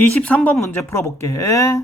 23번 문제 풀어볼게.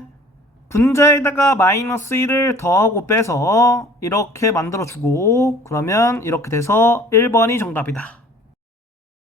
분자에다가 마이너스 1을 더하고 빼서 이렇게 만들어주고 그러면 이렇게 돼서 1번이 정답이다.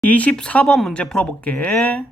24번 문제 풀어볼게.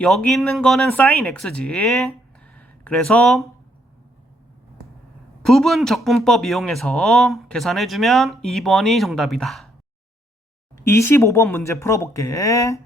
여기 있는 거는 sin x지. 그래서 부분 적분법 이용해서 계산해주면 2번이 정답이다. 25번 문제 풀어볼게.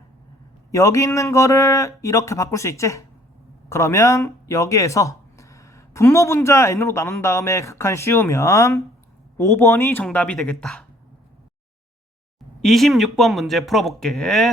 여기 있는 거를 이렇게 바꿀 수 있지? 그러면 여기에서 분모 분자 n으로 나눈 다음에 극한 씌우면 5번이 정답이 되겠다. 26번 문제 풀어볼게.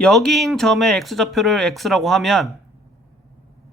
여기인 점의 x좌표를 x라고 하면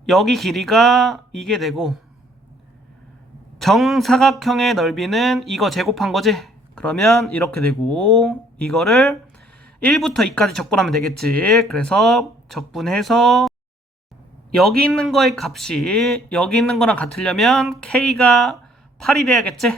여기 길이가 이게 되고 정사각형의 넓이는 이거 제곱한 거지? 그러면 이렇게 되고 이거를 1부터 2까지 적분하면 되겠지. 그래서 적분해서 여기 있는 거의 값이 여기 있는 거랑 같으려면 k가 8이 돼야겠지?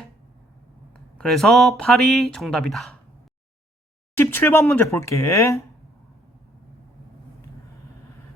그래서 8이 정답이다. 17번 문제 볼게.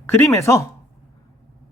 그림에서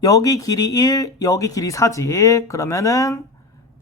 여기 길이 1, 여기 길이 4지. 그러면은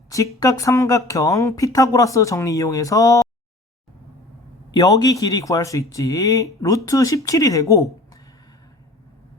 직각 삼각형 피타고라스 정리 이용해서 여기 길이 구할 수 있지. 루트 17이 되고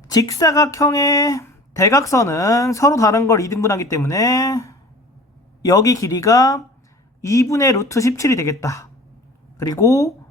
직사각형의 대각선은 서로 다른 걸 2등분하기 때문에 여기 길이가 2분의 루트 17이 되겠다. 그리고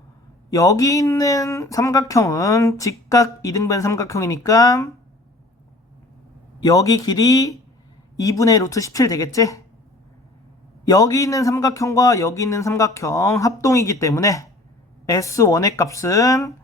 여기 있는 삼각형은 직각 2등분 삼각형이니까 여기 길이 2분의 루트 17 되겠지? 여기 있는 삼각형과 여기 있는 삼각형 합동이기 때문에 S1의 값은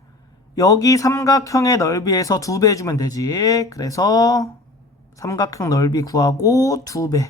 여기 삼각형의 넓이에서 2배 해주면 되지. 그래서 삼각형 넓이 구하고 2배.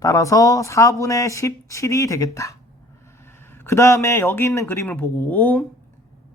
따라서 4분의 17이 되겠다. 그 다음에 여기 있는 그림을 보고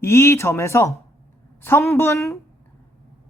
이 점에서 선분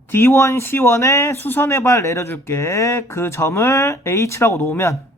D1, C1에 수선의 발 내려줄게. 그 점을 H라고 놓으면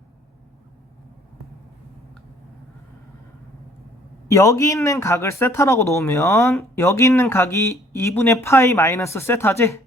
여기 있는 각을 세타라고 놓으면 여기 있는 각이 2분의 파이 마이너스 세타지?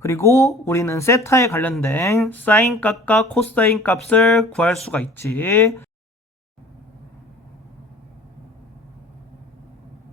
그리고 우리는 세타에 관련된 사인 값과 코사인 값을 구할 수가 있지.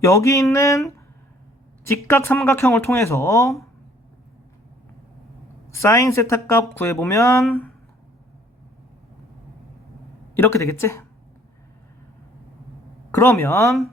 여기 있는 직각 삼각형을 통해서 사인 세타 값 구해보면 이렇게 되겠지? 그러면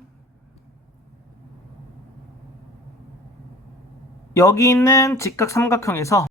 여기 있는 직각 삼각형에서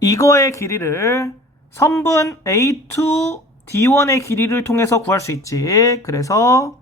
이거의 길이를 선분 A2 D1의 길이를 통해서 구할 수 있지. 그래서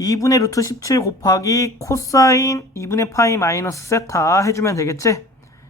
2분의 루트 17 곱하기 코사인 2분의 파이 마이너스 세타 해주면 되겠지?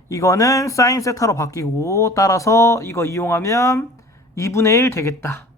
이거는 사인 세타로 바뀌고 따라서 이거 이용하면 2분의 1 되겠다.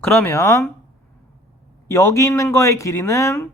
그러면 여기 있는 거의 길이는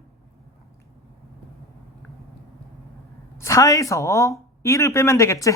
4에서 1을 빼면 되겠지?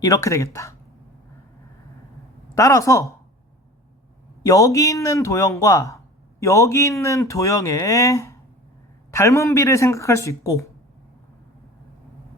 이렇게 되겠다. 따라서 여기 있는 도형과 여기 있는 도형의 닮은 비를 생각할 수 있고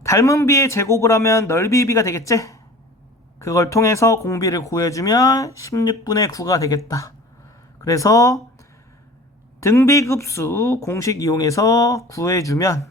닮은 비의 제곱을 하면 넓이 비가 되겠지? 그걸 통해서 공비를 구해주면 16분의 9가 되겠다. 그래서 등비급수 공식 이용해서 구해주면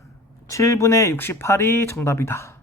7분의 68이 정답이다.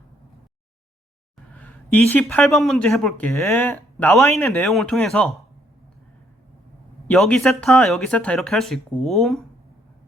28번 문제 해볼게. 나와 있는 내용을 통해서 여기 세타, 여기 세타 이렇게 할 수 있고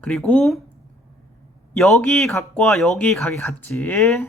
그리고 여기 각과 여기 각이 같지.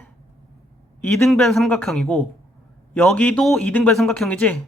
2등변 삼각형이고 여기도 2등변 삼각형이지.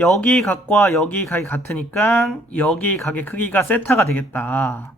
여기 각과 여기 각이 같으니까 여기 각의 크기가 세타가 되겠다.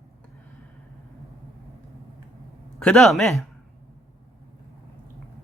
그 다음에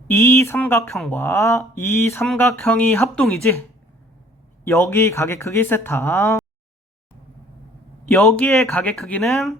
이 삼각형과 이 삼각형이 합동이지. 여기 각의 크기 세타. 여기의 각의 크기는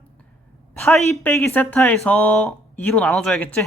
파이 빼기 세타에서 2로 나눠줘야겠지?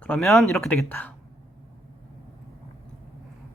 그러면 이렇게 되겠다.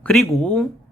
그리고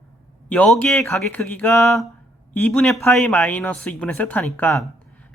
여기의 각의 크기가 2분의 파이 마이너스 2분의 세타니까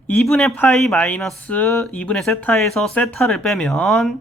2분의 파이 마이너스 2분의 세타에서 세타를 빼면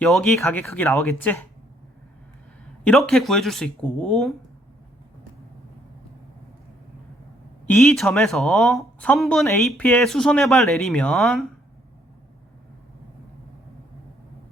여기 가게 크기 나오겠지? 이렇게 구해줄 수 있고 이 점에서 선분 AP의 수선의 발 내리면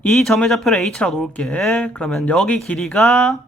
이 점의 좌표를 H라고 놓을게. 그러면 여기 길이가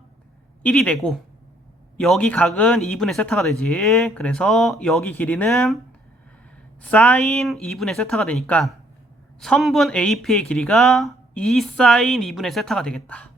1이 되고 여기 각은 2분의 세타가 되지. 그래서 여기 길이는 사인 2분의 세타가 되니까 선분 AP의 길이가 2 사인 2분의 세타가 되겠다.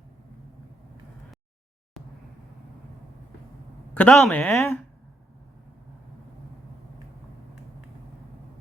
그 다음에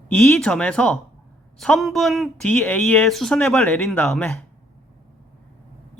이 점에서 선분 DA의 수선의 발 내린 다음에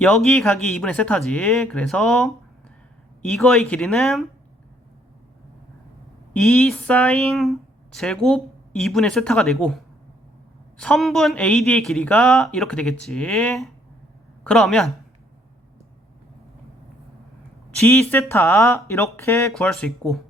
여기 각이 2분의 세타지. 그래서 이거의 길이는 2 사인 제곱 2분의 세타가 되고 선분 AD의 길이가 이렇게 되겠지. 그러면 G 세타 이렇게 구할 수 있고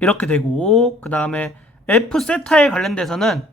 이렇게 되고 그 다음에 F 세타에 관련돼서는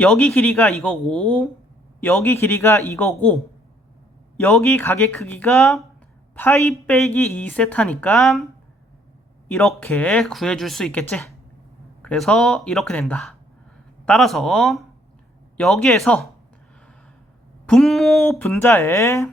여기 길이가 이거고 여기 길이가 이거고 여기 가게 크기가 파이 빼기 2 세타니까 이렇게 구해줄 수 있겠지? 그래서 이렇게 된다. 따라서 여기에서 분모 분자에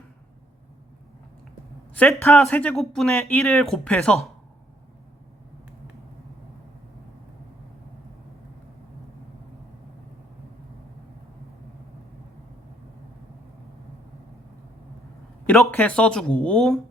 세타 세제곱분의 1을 곱해서 이렇게 써주고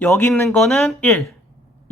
여기 있는 거는 1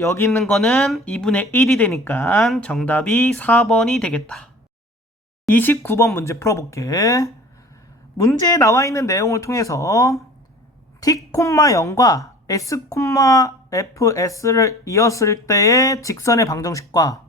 여기 있는 거는 2분의 1이 되니까 정답이 4번이 되겠다 29번 문제 풀어볼게 문제에 나와 있는 내용을 통해서 t, 0과 s, fs를 이었을 때의 직선의 방정식과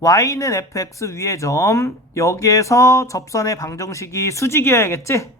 y는 fx 위의 점 여기에서 접선의 방정식이 수직이어야겠지?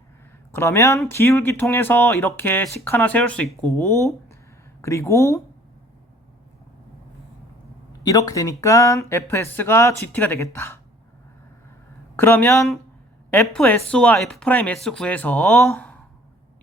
그러면 기울기 통해서 이렇게 식 하나 세울 수 있고 그리고 이렇게 되니까 fs가 gt가 되겠다. 그러면 fs와 f's 구해서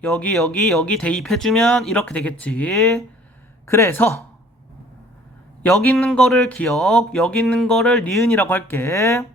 여기 여기 여기 대입해주면 이렇게 되겠지. 그래서 여기 있는 거를 기억, 여기 있는 거를 니은이라고 할게.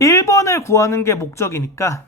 1번을 구하는 게 목적이니까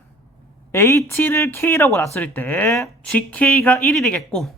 h를 k라고 놨을 때 gk가 1이 되겠고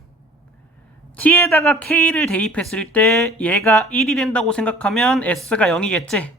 t에다가 k를 대입했을 때 얘가 1이 된다고 생각하면 s가 0이겠지.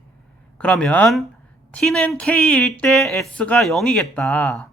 그러면 t는 k일 때 s가 0이겠다.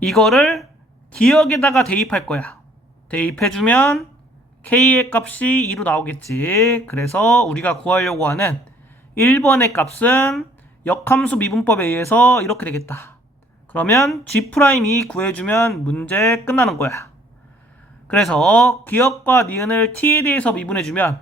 이거를 기억에다가 대입할 거야. 대입해주면 k의 값이 2로 나오겠지. 그래서 우리가 구하려고 하는 1번의 값은 역함수 미분법에 의해서 이렇게 되겠다. 그러면 G'이 구해주면 문제 끝나는 거야. 그래서 기억과 니은을 t에 대해서 미분해주면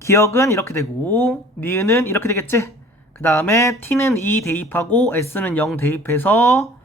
기억은 이렇게 되고 니은은 이렇게 되겠지? 그 다음에 t는 2 대입하고 s는 0 대입해서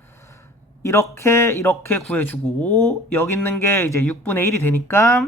이렇게 이렇게 구해주고 여기 있는 게 이제 6분의 1이 되니까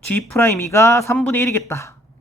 G'2가 3분의 1이겠다.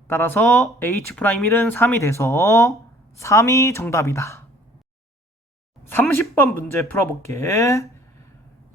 따라서 H'1은 3이 돼서 3이 정답이다. 30번 문제 풀어볼게.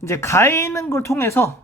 이제 가에 있는 걸 통해서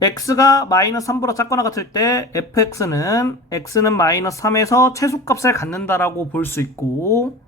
x가 마이너스 3보다 작거나 같을 때 fx는 x는 마이너스 3에서 최소값을 갖는다라고 볼 수 있고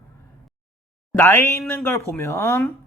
나에 있는 걸 보면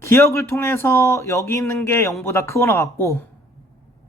기억을 통해서 여기 있는 게 0보다 크거나 같고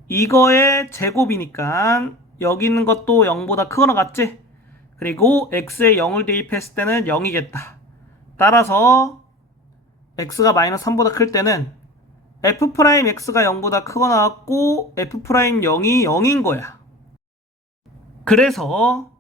이거의 제곱이니까 여기 있는 것도 0보다 크거나 같지? 그리고 x에 0을 대입했을 때는 0이겠다. 따라서 x가 마이너스 3보다 클 때는 f'x가 0보다 크거나 같고 f'0이 0인 거야. 그래서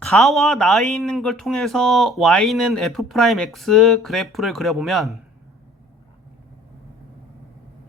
가와 나에 있는 걸 통해서 y는 f'x 그래프를 그려보면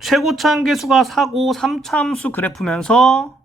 최고차 한계수가 4고 3차 함수 그래프면서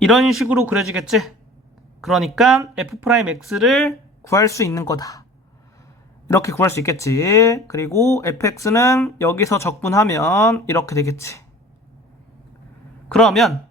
이런 식으로 그려지겠지? 그러니까 f'x를 구할 수 있는 거다. 이렇게 구할 수 있겠지. 그리고 fx는 여기서 적분하면 이렇게 되겠지. 그러면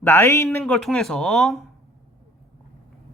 나에 있는 걸 통해서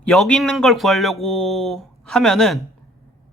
여기 있는 걸 구하려고 하면은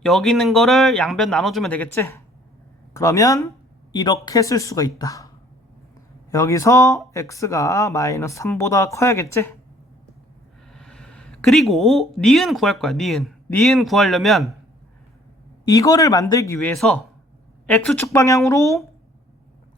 여기 있는 거를 양변 나눠주면 되겠지? 그러면 이렇게 쓸 수가 있다. 여기서 x가 마이너스 3보다 커야겠지? 그리고 니은 구할 거야, 니은. 니은 구하려면 이거를 만들기 위해서 x축 방향으로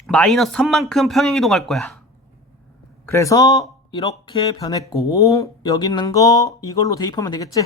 마이너스 3만큼 평행 이동할 거야. 그래서 이렇게 변했고 여기 있는 거 이걸로 대입하면 되겠지?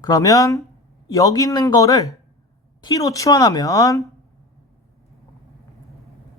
그러면 여기 있는 거를 t로 치환하면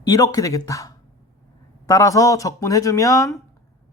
이렇게 되겠다. 따라서 적분해주면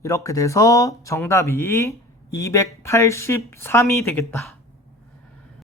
이렇게 돼서 정답이 283이 되겠다.